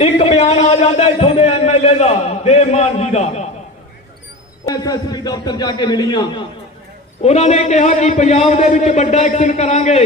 ਇੱਕ ਬਿਆਨ ਆ ਜਾਂਦਾ ਇੱਥੋਂ ਦੇ ਐਮਐਲਏ ਦਾ ਦੇਵ ਮਾਨ ਜੀ ਦਾ ਐਸਐਸਪੀ ਦਫ਼ਤਰ ਜਾ ਕੇ ਮਿਲੀਆਂ। ਉਹਨਾਂ ਨੇ ਕਿਹਾ ਕਿ ਪੰਜਾਬ ਦੇ ਵਿੱਚ ਵੱਡਾ ਐਕਸ਼ਨ ਕਰਾਂਗੇ।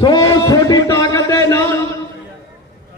ਸੋ ਛੋਟੀ ਤਾਕਤ ਦੇ ਨਾਲ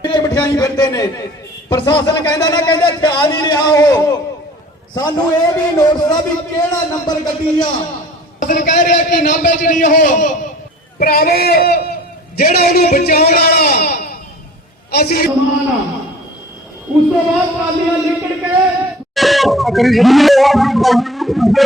ਇਹ ਮਠਿਆਈ ਫਿਰਦੇ ਨੇ। ਪ੍ਰਸ਼ਾਸਨ ਕਹਿੰਦਾ ਨਾ ਕਹਿੰਦੇ ਧਿਆਨ ਨਹੀਂ ਰਿਹਾ ਉਹ। ਸਾਨੂੰ ਇਹ ਵੀ ਨੋਟਿਸ ਦਾ ਵੀ ਕਿਹੜਾ ਨੰਬਰ ਗੱਡੀ ਆ। ਪ੍ਰਸ਼ਾਸਨ ਕਹਿ ਰਿਹਾ ਕਿ ਨਾਭੇ 'ਚ ਨਹੀਂ ਉਹ। ਭਰਾਵੇ ਜਿਹੜਾ ਉਹਨੂੰ ਬਚਾਉਣ ਵਾਲਾ ਅਸੀਂ ਉਸ ਤੋਂ ਬਾਅਦ ਟਰਾਲੀਆਂ ਲਿਕੜ ਕੇ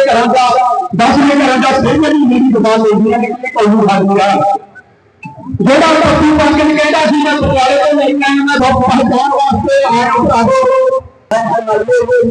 ਘਰਾਂ ਦਾ 10 ਮਿੰਟ ਘਰਾਂ ਦਾ ਸਹੀ ਨਹੀਂ ਮੇਰੀ ਦੁਕਾਨ ਲੈਂਦੀ ਹੈ ਕਿ ਕੋਈ ਨੂੰ ਖਾਣੀ ਆ ਜਿਹੜਾ ਪੱਪੀ ਮੰਗਣ ਕਹਿੰਦਾ ਸੀ ਮੈਂ ਪਟਿਆਲੇ ਤੋਂ ਨਹੀਂ ਆਇਆ ਮੈਂ ਬਹੁਤ ਪਹੁੰਚਾਉਣ ਵਾਸਤੇ ਆਇਆ ਹਾਂ ਬੜੀ ਬੜੀ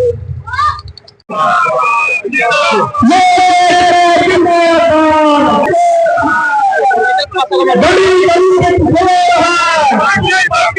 ਹੈ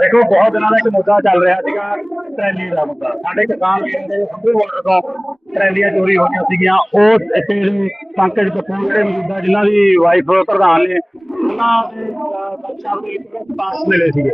ਦੇਖੋ ਬਹੁਤ ਦਿਨਾਂ ਦਾ ਇੱਕ ਮੁੱਦਾ ਚੱਲ ਰਿਹਾ ਸੀਗਾ ਟਰੈਲੀ ਦਾ ਮੁੱਦਾ। ਸਾਡੇ ਕਿਸਾਨ ਦੇ ਸੰਭੂ ਬਾਰਡਰ ਤੋਂ ਟਰੈਲੀਆਂ ਚੋਰੀ ਹੋਈਆਂ ਸੀਗੀਆਂ। ਉਹ ਇੱਥੇ ਦੇ ਪੰਕਜ ਕਪੂਰ ਜਿਹੜੇ ਮੌਜੂਦਾ ਜਿਨ੍ਹਾਂ ਦੀ ਵਾਈਫ ਪ੍ਰਧਾਨ ਨੇ ਉਹਨਾਂ ਦੇ ਅਹ, ਬੱਚਿਆਂ ਨੂੰ ਪਾਸ ਮਿਲੇ ਸੀਗੇ।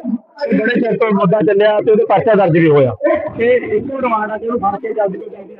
ਬੜੇ ਚਿਰ ਤੋਂ ਮੁੱਦਾ ਚੱਲਿਆ ਤੇ ਉਹਦੇ ਪਰਚਾ ਦਰਜ ਵੀ ਹੋਇਆ। ਤੇ ਇੱਕੋ ਡਿਮਾਂਡ ਆ ਕਿ ਉਹਨੂੰ ਫੜ ਕੇ ਜਲਦੀ ਤੋਂ ਜਲਦੀ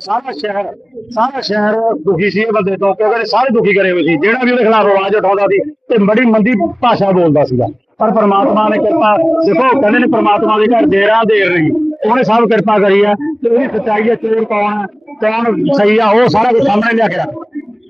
ਸਾਰਾ ਸ਼ਹਿਰ ਸਾਰਾ ਸ਼ਹਿਰ ਦੁਖੀ ਸੀ ਇਹ ਬੰਦੇ ਤੋਂ, ਕਿਉਂਕਿ ਸਾਰੇ ਦੁਖੀ ਕਰੇ ਹੋਏ ਸੀ। ਜਿਹੜਾ ਵੀ ਉਹਦੇ ਖਿਲਾਫ ਆਵਾਜ਼ ਉਠਾਉਂਦਾ ਸੀ ਤੇ ਬੜੀ ਮੰਦੀ ਭਾਸ਼ਾ ਬੋਲਦਾ ਸੀਗਾ। ਪਰ ਪ੍ਰਮਾਤਮਾ ਨੇ ਕਿਰਪਾ, ਦੇਖੋ ਕਹਿੰਦੇ ਨੇ ਪ੍ਰਮਾਤਮਾ ਦੇ ਘਰ ਦੇਰਾਂ ਦੇਰ ਨਹੀਂ। ਉਹਨੇ ਸਭ ਕਿਰਪਾ ਕਰੀ ਆ ਤੇ ਉਹਦੀ ਸੱਚਾਈ ਹੈ ਚੋਰ ਕੌਣ ਕੌਣ ਸਹੀ ਆ, ਉਹ ਸਾਰਾ ਕੁਝ ਸਾਹਮਣੇ ਲਿਆ ਕੇ ਰੱਖ।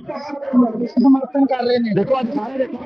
ਸਮਰਥਨ ਕਰ ਰਹੇ ਨੇ। ਦੇਖੋ ਅੱਜ ਸਾਰੇ ਦੇਖੋ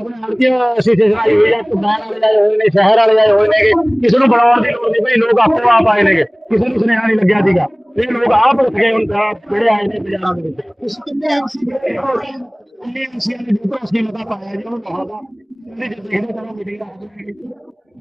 ਆਪਣੇ ਹਲਕੇ ਅਸੀਂ ਆਈ ਹੋਈ ਹੈ ਪਿੰਡਾਂ ਵਾਲੇ ਆਏ ਹੋਏ ਨੇ ਸ਼ਹਿਰ ਵਾਲੇ ਆਏ ਹੋਏ ਨੇਗੇ ਕਿਸੇ ਨੂੰ ਬਣਾਉਣ ਦੀ ਲੋੜ ਨਹੀਂ ਭਈ ਲੋਕ ਆਪੋ ਆਪ ਆਏ ਨੇਗੇ ਕਿਸੇ ਨੂੰ ਸੁਨੇਹਾ ਨਹੀਂ ਲੱਗਿਆ ਸੀਗਾ। ਇਹ ਲੋਕ ਆਪ ਉੱਠ ਗਏ ਹੁਣ ਜਿਹੜੇ ਆਏ ਨੇ ਬਾਜ਼ਾਰਾਂ ਦੇ ਵਿੱਚ। ਉਸ ਕਿੰਨੇ ਅਸੀਂ ਇੰਨੇ ਅਸੀਂ ਨੇ ਜੋ ਅਸੀਂ ਮਤਾ ਪਾਇਆ ਜੀ ਉਹਨੂੰ ਕਹਾਂਗਾ ਉਹਦੇ ਜੇ ਦੇਖਦੇ ਤਾਂ ਮੀਟਿੰਗ ਦਾ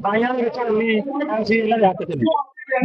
ਬਾਈਆਂ ਦੇ ਵਿੱਚ 19 ਐਮਸੀ ਇਹਨਾਂ ਦੇ ਹੱਥ ਚ ਨੇ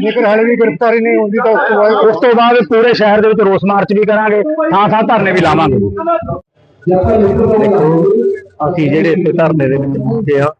ਜੇਕਰ ਹਾਲੇ ਵੀ ਗ੍ਰਿਫਤਾਰੀ ਨਹੀਂ ਹੁੰਦੀ ਤਾਂ ਉਸ ਤੋਂ ਬਾਅਦ ਉਸ ਤੋਂ ਬਾਅਦ ਪੂਰੇ ਸ਼ਹਿਰ ਦੇ ਵਿੱਚ ਰੋਸ ਮਾਰਚ ਵੀ ਕਰਾਂਗੇ। ਥਾਂ ਥਾਂ ਧਰਨੇ ਵੀ ਲਾਵਾਂਗੇ। ਅਸੀਂ ਜਿਹੜੇ ਇੱਥੇ ਧਰਨੇ ਦੇ ਵਿੱਚ ਪਹੁੰਚੇ ਆ,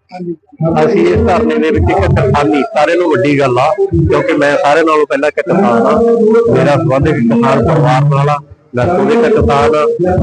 ਅਸੀਂ ਇਸ ਧਰਨੇ ਦੇ ਵਿੱਚ ਇੱਕ ਕਿਸਾਨੀ ਸਾਰੇ ਨੂੰ ਵੱਡੀ ਗੱਲ ਆ, ਕਿਉਂਕਿ ਮੈਂ ਸਾਰੇ ਨਾਲੋਂ ਪਹਿਲਾਂ ਇੱਕ ਕਿਸਾਨ ਆ। ਮੇਰਾ ਸੰਬੰਧ ਇੱਕ ਕਿਸਾਨ ਪਰਿਵਾਰ ਨਾਲ ਆ। ਮੈਂ ਉਹਦੇ ਕਿਸਾਨ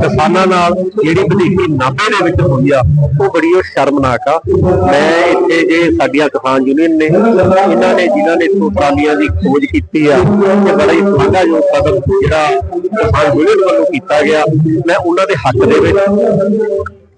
ਕਿਸਾਨਾਂ ਨਾਲ ਜਿਹੜੀ ਵਧੀਕੀ ਨਾਭੇ ਦੇ ਵਿੱਚ ਹੋਈ ਆ, ਉਹ ਬੜੀ ਉਹ ਸ਼ਰਮਨਾਕ ਆ। ਮੈਂ ਇੱਥੇ ਜੇ ਸਾਡੀਆਂ ਕਿਸਾਨ ਯੂਨੀਅਨ ਨੇ, ਇਹਨਾਂ ਨੇ ਜਿਨ੍ਹਾਂ ਨੇ ਇੱਥੋਂ ਦੀ ਖੋਜ ਕੀਤੀ ਆ ਤੇ ਬੜਾ ਹੀ ਸ਼ਲਾਘਾਯੋਗ ਕਦਮ ਜਿਹੜਾ ਕਿਸਾਨ ਯੂਨੀਅਨ ਵੱਲੋਂ ਕੀਤਾ ਗਿਆ। ਮੈਂ ਉਹਨਾਂ ਦੇ ਹੱਕ ਦੇ ਵਿੱਚ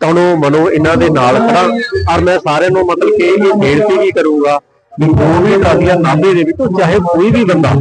ਤਣੋ ਮਨੋ ਇਹਨਾਂ ਦੇ ਨਾਲ ਖੜਾ ਔਰ ਮੈਂ ਸਾਰਿਆਂ ਨੂੰ ਮਤਲਬ ਕਿ ਇਹ ਬੇਨਤੀ ਵੀ ਕਰੂੰਗਾ ਵੀ ਜੋ ਵੀ ਟਰਾਲੀਆਂ ਨਾਭੇ ਦੇ ਵਿੱਚ ਚਾਹੇ ਕੋਈ ਵੀ ਬੰਦਾ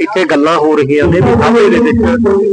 ਇੱਥੇ ਗੱਲਾਂ ਹੋ ਰਹੀਆਂ ਨੇ ਵੀ ਨਾਭੇ ਦੇ ਵਿੱਚ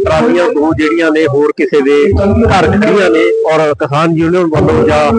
ਟਰਾਲੀਆਂ ਦੋ ਜਿਹੜੀਆਂ ਨੇ ਹੋਰ ਕਿਸੇ ਦੇ ਘਰ ਖੜੀਆਂ ਨੇ ਔਰ ਕਿਸਾਨ ਯੂਨੀਅਨ ਵੱਲੋਂ ਜਾਂ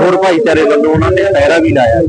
ਹੋਰ ਭਾਈਚਾਰੇ ਵੱਲੋਂ ਉਹਨਾਂ ਨੇ ਪੈਰਾ ਵੀ ਲਾਇਆ।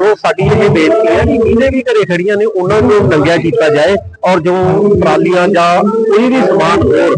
ਸੋ ਸਾਡੀ ਇਹ ਬੇਨਤੀ ਹੈ ਕਿ ਜਿਹਨੇ ਵੀ ਘਰੇ ਖੜੀਆਂ ਨੇ, ਉਹਨਾਂ ਨੂੰ ਨੰਗਿਆ ਕੀਤਾ ਜਾਏ। ਔਰ ਜੋ ਟਰਾਲੀਆਂ ਜਾਂ ਕੋਈ ਵੀ ਸਮਾਨ ਹੋਰ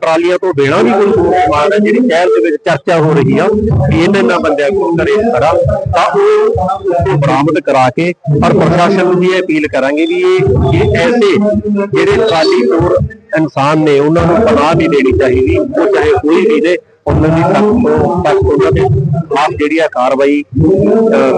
ਟਰਾਲੀਆਂ ਤੋਂ ਦੇਣਾ ਵੀ ਕੋਈ ਸਮਾਨ ਹੈ, ਜਿਹੜੀ ਸ਼ਹਿਰ ਦੇ ਵਿੱਚ ਚਰਚਾ ਹੋ ਰਹੀ ਆ ਕਿ ਇਹਨਾਂ ਇਹਨਾਂ ਬੰਦਿਆਂ ਕੋਲ ਘਰੇ ਖੜਾ, ਤਾਂ ਉਹ ਬਰਾਮਦ ਕਰਾ ਕੇ ਔਰ ਪ੍ਰਸ਼ਾਸਨ ਨੂੰ ਵੀ ਇਹ ਅਪੀਲ ਕਰਾਂਗੇ ਵੀ ਇਹ ਐਸੇ ਜਿਹੜੇ ਟਰਾਲੀ ਹੋਰ ਇਨਸਾਨ ਨੇ, ਉਹਨਾਂ ਨੂੰ ਪਨਾਹ ਨਹੀਂ ਦੇਣੀ ਚਾਹੀਦੀ, ਉਹ ਚਾਹੇ ਕੋਈ ਵੀ ਨੇ ਉਹਨਾਂ ਦੀ ਸਖਤ ਤੋਂ ਉਹਨਾਂ ਦੇ ਖਿਲਾਫ ਜਿਹੜੀ ਆ ਕਾਰਵਾਈ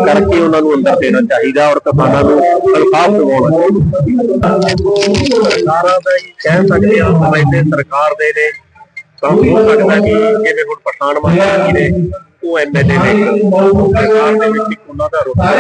ਕਰਕੇ ਉਹਨਾਂ ਨੂੰ ਅੰਦਰ ਦੇਣਾ ਚਾਹੀਦਾ ਔਰ ਕਿਸਾਨਾਂ ਨੂੰ ਇਨਸਾਫ ਦਿਵਾਉਣਾ ਸਰਕਾਰਾਂ ਦਾ ਹੀ ਕਹਿ ਸਕਦੇ ਆ ਨੁਮਾਇੰਦੇ ਸਰਕਾਰ ਦੇ ਨੇ, ਤਾਂ ਹੋ ਸਕਦਾ ਕਿ ਜਿਵੇਂ ਹੁਣ ਪਠਾਨ ਮੰਤਰੀ ਜੀ ਨੇ, ਉਹ ਐਮਐਲਏ ਨੇ, ਸਰਕਾਰ ਦੇ ਵਿੱਚ ਉਹਨਾਂ ਦਾ ਰੁਤਬਾ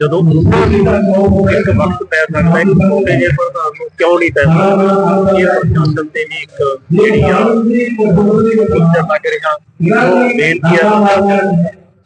ਜਦੋਂ ਉਹਨਾਂ ਨੂੰ ਇੱਕ ਵਕਤ ਪੈ ਸਕਦਾ ਹੈ ਛੋਟੇ ਜਿਹੇ ਪ੍ਰਧਾਨ ਨੂੰ ਕਿਉਂ ਨਹੀਂ ਪੈ ਸਕਦਾ? ਇਹ ਪ੍ਰਸ਼ਾਸਨ ਤੇ ਵੀ ਇੱਕ ਜਿਹੜੀ ਆ ਉੱਚਾ ਲੱਗ ਰਿਹਾ ਉਹ ਬੇਨਤੀ ਆ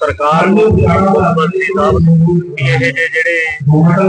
ਸਰਕਾਰ ਨੂੰ ਮੰਤਰੀ ਸਾਹਿਬ ਨੂੰ ਇਹ ਜਿਹੜੇ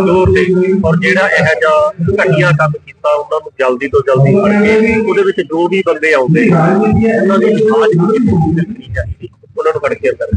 ਦੌਰ ਦੇ ਔਰ ਜਿਹੜਾ ਇਹ ਜਿਹਾ ਘਟੀਆ ਕੰਮ ਕੀਤਾ, ਉਹਨਾਂ ਨੂੰ ਜਲਦੀ ਤੋਂ ਜਲਦੀ ਫੜ ਕੇ ਉਹਦੇ ਵਿੱਚ ਜੋ ਵੀ ਬੰਦੇ ਆਉਂਦੇ ਉਹਨਾਂ ਦੀ ਜਾਂਚ ਕੀਤੀ ਚਾਹੀਦੀ, ਉਹਨਾਂ ਨੂੰ ਫੜ ਕੇ ਅੰਦਰ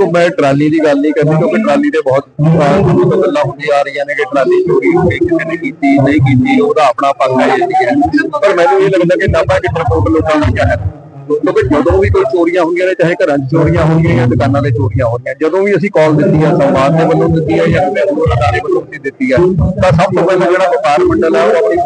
ਦੇਖੋ, ਮੈਂ ਟਰਾਲੀ ਦੀ ਗੱਲ ਨਹੀਂ ਕਰਨੀ ਕਿਉਂਕਿ ਟਰਾਲੀ ਦੇ ਬਹੁਤ ਸ਼ੁਰੂ ਤੋਂ ਗੱਲਾਂ ਹੁੰਦੀਆਂ ਆ ਰਹੀਆਂ ਨੇ ਕਿ ਟਰਾਲੀ ਚੋਰੀ ਹੋ ਗਈ, ਕਿਸੇ ਨੇ ਕੀਤੀ, ਨਹੀਂ ਕੀਤੀ, ਉਹਦਾ ਆਪਣਾ ਪੱਖ ਹੈ ਪਰ ਮੈਨੂੰ ਇਹ ਲੱਗਦਾ ਕਿ ਨਾਭਾ ਕਿ ਰਿਪੋਰਟ ਲੋਕਾਂ ਨੂੰ ਕਿਹਾ ਹੈ ਕਿਉਂਕਿ ਜਦੋਂ ਵੀ ਕੋਈ ਚੋਰੀਆਂ ਹੁੰਦੀਆਂ ਨੇ, ਚਾਹੇ ਘਰਾਂ 'ਚ ਚੋਰੀਆਂ ਹੋਣਗੀਆਂ ਜਾਂ ਦੁਕਾਨਾਂ 'ਤੇ ਚੋਰੀਆਂ ਹੋਣਗੀਆਂ ਜਦੋਂ ਵੀ ਅਸੀਂ ਕਾਲ ਦਿੱਤੀ ਹੈ ਸਮਾਜ ਦੇ ਵੱਲੋਂ ਦਿੱਤੀ ਹੈ ਜਾਂ ਮੈਂਬਰ ਅਦਾਰੇ ਵੱਲੋਂ ਦਿੱਤੀ ਹੈ ਤਾਂ ਸਭ ਤੋਂ ਪਹਿਲਾਂ ਜਿਹੜਾ ਵਪਾਰ ਮੰਡਲ ਹੈ ਉਹ ਆਪਣੀ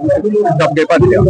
ਦੱਬ ਕੇ ਭੱਜ ਗਿਆ।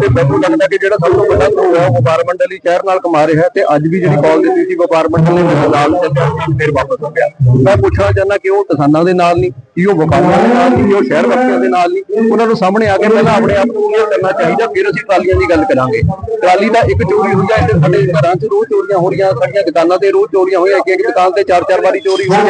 ਤੇ ਮੈਨੂੰ ਲੱਗਦਾ ਕਿ ਜਿਹੜਾ ਸਭ ਤੋਂ ਵੱਡਾ ਧਰੋ ਹੈ ਉਹ ਵਪਾਰ ਮੰਡਲ ਹੀ ਸ਼ਹਿਰ ਨਾਲ ਕਮਾ ਰਿਹਾ ਤੇ ਅੱਜ ਵੀ ਜਿਹੜੀ ਕਾਲ ਦਿੱਤੀ ਸੀ ਵਪਾਰ ਮੰਡਲ ਨੇ, ਮੇਰੇ ਨਾਲ ਚੱਲਿਆ, ਫਿਰ ਵਾਪਸ ਹੋ ਗਿਆ। ਮੈਂ ਪੁੱਛਣਾ ਚਾਹੁੰਦਾ ਕਿ ਉਹ ਕਿਸਾਨਾਂ ਦੇ ਨਾਲ ਨਹੀਂ ਕਿ ਉਹ ਵਪਾਰੀਆਂ ਦੇ ਨਾਲ ਨਹੀਂ ਉਹ ਸ਼ਹਿਰ ਵਾਸੀਆਂ ਦੇ ਨਾਲ ਨਹੀਂ। ਉਹਨਾਂ ਨੂੰ ਸਾਹਮਣੇ ਆ ਕੇ ਪਹਿਲਾਂ ਆਪਣੇ ਆਪ ਨੂੰ ਕਲੀਅਰ ਕਰਨਾ ਚਾਹੀਦਾ ਫਿਰ ਅਸੀਂ ਟਰਾਲੀਆਂ ਦੀ ਗੱਲ ਕਰਾਂਗੇ। ਟਰਾਲੀ ਦਾ ਇੱਕ ਚੋਰੀ ਹੈ ਇੱਥੇ ਸਾਡੇ ਘਰਾਂ 'ਚ ਰੋਜ਼ ਚੋਰੀਆਂ ਹੋ ਰਹੀਆਂ ਸਾਡੀਆਂ ਦੁਕਾਨਾਂ ਤੇ ਰੋਜ਼ ਚੋਰੀਆਂ ਹੋਈਆਂ ਇੱਕ ਇੱਕ ਦੁਕਾਨ ਤੇ ਚਾਰ ਚਾਰ ਵਾਰੀ ਚੋਰੀ ਹੈ।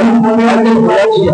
ਕੀ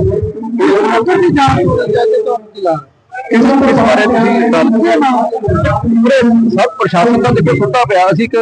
ਹੈ ਇਸ ਇਸ ਬਾਰੇ ਤੁਸੀਂ ਗੱਲ ਪੂਰੇ ਸਭ ਪ੍ਰਸ਼ਾਸਨ ਦਾ ਦੇਖੋ ਸੁੱਤਾ ਪਿਆ। ਅਸੀਂ ਇੱਕ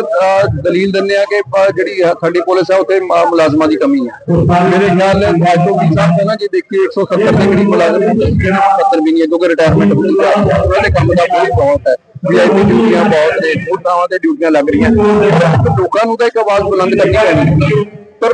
ਦਲੀਲ ਦਿੰਦੇ ਆ ਕਿ ਜਿਹੜੀ ਸਾਡੀ ਪੁਲਿਸ ਹੈ ਉੱਥੇ ਮੁਲਾਜ਼ਮਾਂ ਦੀ ਕਮੀ ਹੈ ਮੇਰੇ ਖਿਆਲ ਨਾਲ ਬਾਜੋ ਵੀ ਸਾਹਿਬ ਕਹਿੰਦਾ, ਜੇ ਦੇਖੀਏ 170 ਦੇ ਕਰੀਬ ਮੁਲਾਜ਼ਮ 70 ਵੀ ਨਹੀਂ ਹੈ ਕਿਉਂਕਿ ਰਿਟਾਇਰਮੈਂਟ ਹੋ ਚੁੱਕਾ ਹੈ ਉਹਦੇ ਕੰਮ ਦਾ ਕੋਈ ਬਹੁਤ ਹੈ। ਵੀਆਈਪੀ ਡਿਊਟੀਆਂ ਬਹੁਤ ਨੇ ਹੋਰ ਤੇ ਡਿਊਟੀਆਂ ਲੱਗ ਰਹੀਆਂ। ਲੋਕਾਂ ਨੂੰ ਤਾਂ ਇੱਕ ਆਵਾਜ਼ ਬੁਲੰਦ ਕਰਨੀ ਪੈਣੀ। ਪਰ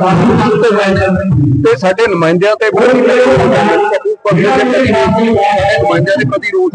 ਤੇ ਸਾਡੇ ਨੁਮਾਇੰਦਿਆਂ ਤੇ ਨੁਮਾਇੰਦਿਆਂ ਦੇ ਪ੍ਰਤੀ ਰੋਸ।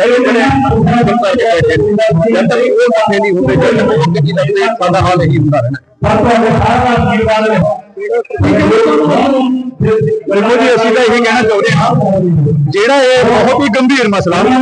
ਜਦ ਤੱਕ ਉਹ ਇਕੱਠੇ ਨਹੀਂ ਹੁੰਦੇ। ਜਦ ਤੱਕ ਸਾਡਾ ਹਾਲ ਇਹੀ ਹੁੰਦਾ ਰਹਿਣਾ। ਬਿਲਕੁਲ ਜੀ ਅਸੀਂ ਤਾਂ ਇਹੀ ਕਹਿਣਾ ਚਾਹੁੰਦੇ ਹਾਂ, ਜਿਹੜਾ ਇਹ ਬਹੁਤ ਹੀ ਗੰਭੀਰ ਮਸਲਾ ਪੂਰੀ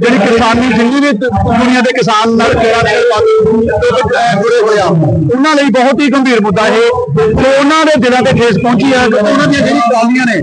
ਜਿਹੜੀ ਕਿਸਾਨੀ ਜਿੰਨੀ ਵੀ ਦੁਨੀਆ ਦੇ ਕਿਸਾਨ ਨਾਲ ਤੇਰਾ ਜੁੜੇ ਹੋਇਆ ਉਹਨਾਂ ਲਈ ਬਹੁਤ ਹੀ ਗੰਭੀਰ ਮੁੱਦਾ ਇਹ। ਤੇ ਉਹਨਾਂ ਦੇ ਦਿਲਾਂ ਤੇ ਠੇਸ ਪਹੁੰਚੀ ਹੈ ਉਹਨਾਂ ਦੀਆਂ ਜਿਹੜੀ ਟਰਾਲੀਆਂ ਨੇ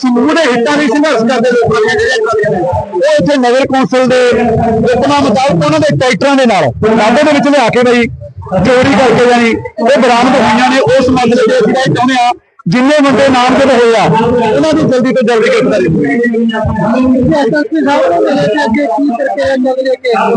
ਸਮੂਹ ਦੇ ਹਿੱਤਾਂ ਲਈ ਸੰਘਰਸ਼ ਕਰਦੇ ਲੋਕਾਂ ਦੀਆਂ ਜਿਹੜੀਆਂ ਨੇ ਉਹ ਇੱਥੇ ਨਗਰ ਕੌਂਸਲ ਦੇ ਹੁਕਮਾਂ ਮੁਤਾਬਕ ਉਹਨਾਂ ਦੇ ਟਰੈਕਟਰਾਂ ਦੇ ਨਾਲ ਨਾਭੇ ਦੇ ਵਿੱਚ ਲਿਆ ਕੇ ਬਈ ਚੋਰੀ ਕਰਕੇ ਜਾਨੀ ਇਹ ਬਰਾਮਦ ਹੋਈਆਂ ਨੇ, ਉਸ ਮਸਲੇ ਤੇ ਅਸੀਂ ਇਹ ਚਾਹੁੰਦੇ ਆ, ਜਿੰਨੇ ਮੁੰਡੇ ਨਾਮਜ਼ਦ ਹੋਏ ਆ, ਉਹਨਾਂ ਦੀ ਜਲਦੀ ਤੋਂ ਜਲਦੀ ਗ੍ਰਿਫਤਾਰੀ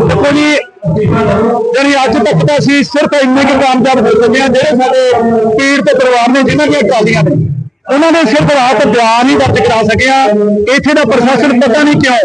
ਦੇਖੋ ਜੀ, ਜਿਹੜੀ ਅੱਜ ਤੱਕ ਤਾਂ ਅਸੀਂ ਸਿਰਫ ਇੰਨੇ ਕੁ ਕਾਮਯਾਬ ਹੋ ਸਕੇ ਆ ਜਿਹੜੇ ਸਾਡੇ ਪੀੜ ਤੇ ਪਰਿਵਾਰ ਨੇ, ਜਿਨ੍ਹਾਂ ਦੀਆਂ ਟਰਾਲੀਆਂ ਨੇ, ਉਹਨਾਂ ਨੇ ਸਿਰਫ ਰਾਤ ਬਿਆਨ ਹੀ ਦਰਜ ਕਰਾ ਸਕਿਆ ਇੱਥੇ ਦਾ ਪ੍ਰਸ਼ਾਸਨ ਪਤਾ ਨਹੀਂ ਕਿਉਂ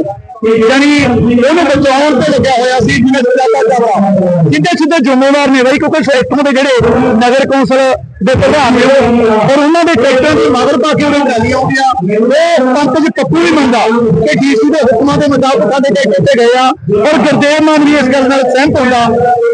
ਯਾਨੀ ਉਹਨੂੰ ਬਚਾਉਣ ਤੇ ਲੱਗਿਆ ਹੋਇਆ ਸੀ ਜਿਵੇਂ ਸਜਾਤਾ ਜਾਵਾ ਜਿੱਦੇ ਸਿੱਧੇ ਜ਼ਿੰਮੇਵਾਰ ਨੇ ਬਈ, ਕਿਉਂਕਿ ਇੱਥੋਂ ਦੇ ਜਿਹੜੇ ਨਗਰ ਕੌਂਸਲ ਦੇ ਪ੍ਰਧਾਨ ਨੇ ਉਹ, ਔਰ ਉਹਨਾਂ ਦੇ ਟਰੈਕਟਰਾਂ ਦੀ ਮਗਰ ਪਾ ਕੇ ਉਹਨਾਂ ਰੈਲੀਆਂ ਆਉਂਦੀਆਂ। ਉਹ ਪੰਕਜ ਕੱਪੂ ਵੀ ਮੰਨਦਾ ਕਿ ਡੀਸੀ ਦੇ ਹੁਕਮਾਂ ਦੇ ਮੁਤਾਬਕ ਸਾਡੇ ਟਰੈਕਟਰ ਤੇ ਗਏ ਆ, ਔਰ ਗੁਰਦੇਵ ਮਾਨ ਵੀ ਇਸ ਗੱਲ ਨਾਲ ਸਹਿਮਤ ਹੁੰਦਾ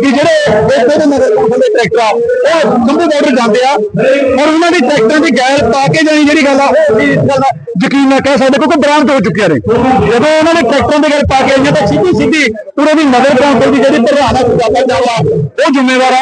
ਕਿ ਜਿਹੜੇ ਇੱਥੇ ਦੇ ਕੌਂਸਲ ਦੇ ਟਰੈਕਟਰ ਆ ਉਹ ਸੰਭੂ ਬਾਰਡਰ ਜਾਂਦੇ ਆ ਔਰ ਉਹਨਾਂ ਦੀ ਟਰੈਕਟਰਾਂ ਦੀ ਗੈਰ ਪਾ ਕੇ ਜਾਣੀ ਜਿਹੜੀ ਗੱਲ ਆ ਉਹ ਅਸੀਂ ਇਸ ਗੱਲ ਦਾ ਯਕੀਨ ਨਾ ਕਹਿ ਸਕਦੇ ਕਿਉਂਕਿ ਬਰਾਮਦ ਹੋ ਚੁੱਕਿਆ ਨੇ। ਜਦੋਂ ਉਹਨਾਂ ਨੇ ਟਰੈਕਟਰਾਂ ਦੇ ਗੈਰ ਪਾ ਕੇ ਆਈਆਂ ਤਾਂ ਸਿੱਧੀ ਸਿੱਧੀ ਪੂਰੇ ਦੀ ਨਗਰ ਕੌਂਸਲ ਦੀ ਜਿਹੜੀ ਪ੍ਰਧਾਨ ਆ ਸੁਜਾਤਾ ਜਾਵਾ ਉਹ ਜ਼ਿੰਮੇਵਾਰ ਆ।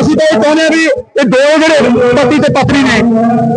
ਅਸੀਂ ਤਾਂ ਇਹ ਚਾਹੁੰਦੇ ਆ ਵੀ ਇਹ ਦੋ ਜਿਹੜੇ ਪਤੀ ਤੇ ਪਤਨੀ ਨੇ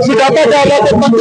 ਸੁਜਾਤਾ ਜਾਵਾ ਤੇ ਪੱਪੂ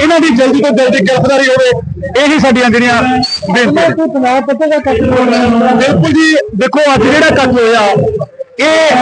ਇਹਨਾਂ ਦੀ ਜਲਦੀ ਤੋਂ ਜਲਦੀ ਗ੍ਰਿਫਤਾਰੀ ਹੋਵੇ ਇਹੀ ਸਾਡੀਆਂ ਜਿਹੜੀਆਂ ਬੇਨਤੀਆਂ ਪੰਜਾਬ ਪੱਤੇ ਬਿਲਕੁਲ ਜੀ ਦੇਖੋ ਅੱਜ ਜਿਹੜਾ ਕੱਟ ਹੋਇਆ, ਇਹ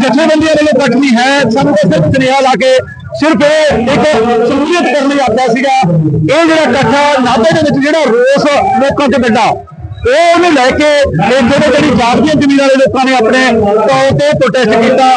ਜਥੇਬੰਦੀਆਂ ਵੱਲੋਂ ਕੱਟ ਨਹੀਂ ਹੈ ਸਾਨੂੰ ਤਾਂ ਸੁਨੇਹਾ ਲਾ ਕੇ ਸਿਰਫ ਇਹ ਇੱਕ ਸ਼ਮੂਲੀਅਤ ਕਰਨ ਲਈ ਆਉਂਦਾ ਸੀਗਾ। ਇਹ ਜਿਹੜਾ ਇਕੱਠਾ ਨਾਭੇ ਦੇ ਵਿੱਚ ਜਿਹੜਾ ਰੋਸ ਲੋਕਾਂ 'ਚ ਵੱਡਾ, ਉਹ ਉਹਨੂੰ ਲੈ ਕੇ ਇਹ ਜਿਹੜੇ ਜਿਹੜੀ ਜਾਗਦੀਆਂ ਜ਼ਮੀਨਾਂ ਵਾਲੇ ਲੋਕਾਂ ਨੇ ਆਪਣੇ ਤੌਰ ਤੇ ਪ੍ਰੋਟੈਸਟ ਕੀਤਾ।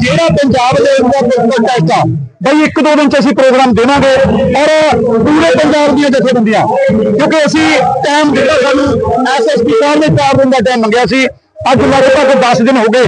ਜਿਹੜਾ ਪੰਜਾਬ ਦੇ ਅੰਦਰ ਪ੍ਰੋਟੈਸਟ ਆ, ਬਈ ਇੱਕ ਦੋ ਦਿਨ ਚ ਅਸੀਂ ਪ੍ਰੋਗਰਾਮ ਦੇਵਾਂਗੇ ਔਰ ਪੂਰੇ ਪੰਜਾਬ ਦੀਆਂ ਜਥੇਬੰਦੀਆਂ, ਕਿਉਂਕਿ ਅਸੀਂ ਟਾਈਮ ਦਿੱਤਾ ਸਾਨੂੰ ਐਸਐਸਪੀ ਸਾਹਿਬ ਨੇ 4 ਦਿਨ ਦਾ ਟਾਈਮ ਮੰਗਿਆ ਸੀ। ਅੱਜ ਲਗਭਗ 10 ਦਿਨ ਹੋ ਗਏ।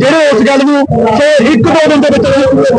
ਜਿਹੜੇ ਇਸ ਗੱਲ ਨੂੰ ਕਿ ਇੱਕ ਦੋ ਦਿਨ ਦੇ ਵਿੱਚ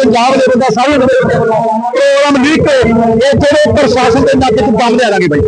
ਪੰਜਾਬ ਦੇ ਬੰਦਾ ਸਾਰੇ ਪ੍ਰੋਗਰਾਮ ਲੀਕ ਕੇ ਇਹ ਜਿਹੜੇ ਪ੍ਰਸ਼ਾਸਨ ਦੇ ਨੱਕ 'ਚ ਦਮ ਲਿਆ ਲਾਂਗੇ ਬਾਈ।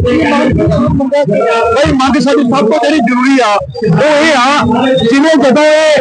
ਬਈ, ਮੰਗ ਸਾਡੀ ਸਭ ਤੋਂ ਜਿਹੜੀ ਜ਼ਰੂਰੀ ਆ, ਉਹ ਇਹ ਆ, ਜਿਵੇਂ ਜਦੋਂ ਇਹ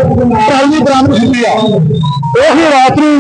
ਟਰਾਲੀ ਬਰਾਮਦ ਹੁੰਦੀ ਆ, ਉਹੀ ਰਾਤ ਨੂੰ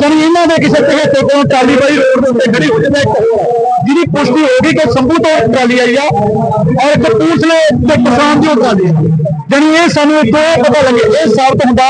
ਜਾਣੀ ਇਹਨਾਂ ਦੇ ਕਿਸੇ ਤੇ ਕੋਲ ਟਰਾਲੀ ਬਾਈ ਰੋਡ ਦੇ ਉੱਤੇ ਖੜੀ ਹੋ ਜਾਂਦਾ ਇੱਕ। ਜਿਹਦੀ ਪੁਸ਼ਟੀ ਹੋ ਗਈ ਕਿ ਸੰਭੂ ਤੋਂ ਟਰਾਲੀ ਆਈ ਆ, ਔਰ ਕਪੂਰਥਲੇ ਤੇ ਕਿਸਾਨ ਦੀ ਉਹ ਟਰਾਲੀ ਆ। ਜਾਣੀ ਇਹ ਸਾਨੂੰ ਇੱਕ ਪਤਾ ਲੱਗੇ, ਇਹ ਸਾਬਤ ਹੁੰਦਾ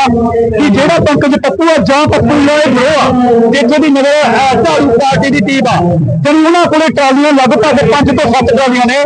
ਕਿ ਜਿਹੜਾ ਪੰਕਜ ਪੱਪੂ ਆ, ਜਾਂ ਪੱਪੂ ਲੋਏ ਬਰੋ ਆ ਇੱਥੇ ਦੀ ਨਗਰ ਹੈ, ਝਾੜੂ ਪਾਰਟੀ ਦੀ ਟੀਮ ਆ। ਜਾਣੀ ਉਹਨਾਂ ਕੋਲੇ ਟਰਾਲੀਆਂ ਲਗਭਗ 5 ਤੋਂ 7 ਟਰਾਲੀਆਂ ਨੇ।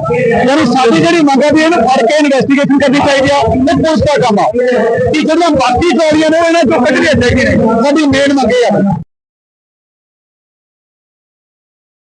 ਜਾਣੀ ਸਾਡੀ ਜਿਹੜੀ ਮੰਗ ਆ ਵੀ ਇਹਨੂੰ ਫੜ ਕੇ ਇਨਵੈਸਟੀਗੇਸ਼ਨ ਕਰਨੀ ਚਾਹੀਦੀ ਆ, ਇਹ ਪੁਲਿਸ ਦਾ ਕੰਮ ਆ। ਕਿ ਜਿਹੜੀਆਂ ਬਾਕੀ ਟਰਾਲੀਆਂ ਨੇ, ਉਹ ਇਹਨਾਂ ਚੋਂ ਕੱਢਣੀਆਂ ਚਾਹੀਦੀਆਂ ਨੇ। ਸਾਡੀ ਮੇਨ ਮੰਗ ਇਹ ਆ।